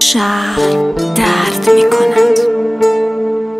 شهر درد می کند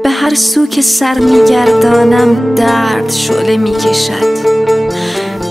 به هر سو که سر می گردانم درد شعله می کشد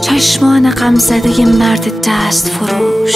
چشمان غمزده مرد دست فروش.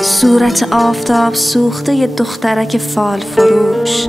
صورت آفتاب سوخته دخترک فال فروش.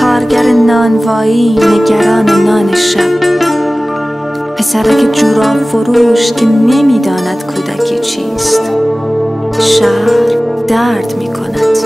کارگر نانوایی نگران نان شب. پسرک جوراب فروش که نمی‌داند شهر درد می کند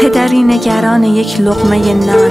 پدری نگران یک لغمه نان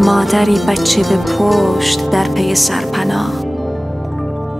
مادری بچه به پشت در پی سرپناه.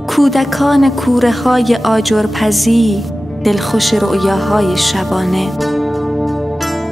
کودکان کوره های آجرپزی دلخوش رؤیاهای شبانه.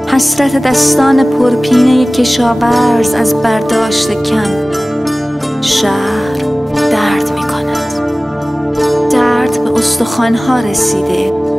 حسرت دستان پرپینه کشاورز از برداشت کم. شهر درد می کند درد به استخوانها رسیده. همه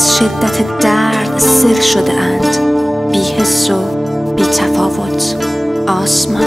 از شدت درد سر شده اند. بی حس و بی تفاوت. آسمان.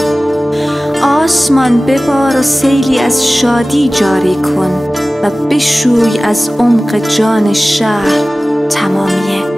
آسمان ببار و سیلی از شادی جاری کن و بشوی از عمق جان شهر تمامی دردها را شهر